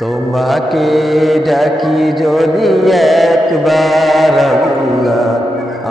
তোমাকে ডাকি যদি একবার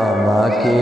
আমাকে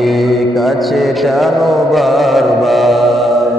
কাছে টানো বারবার।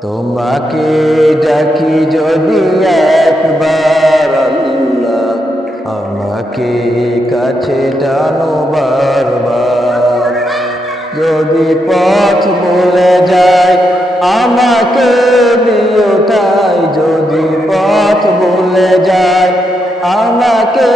তোমাকে ডাকি যদি একবার আমাকে কাছে টানো বারবার। যদি পথ বলে যায় আমাকে নিয়োটাই আমাকে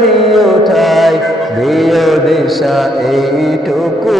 নিয়োটাই দিও দিশা এইটুকু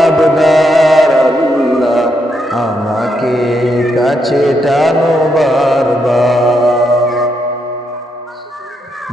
আবদার আমাকে কাছে টানো বারবার।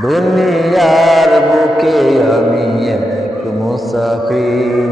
দুনিয়ার বুকে আমি এক মুসাফির।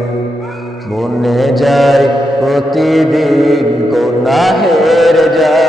বনে যাই প্রতিদিন, গুনাহের জাল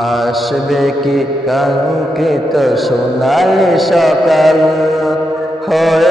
আসবে কি কাঙ্ক্ষিত সোনালি সকাল। হয়ে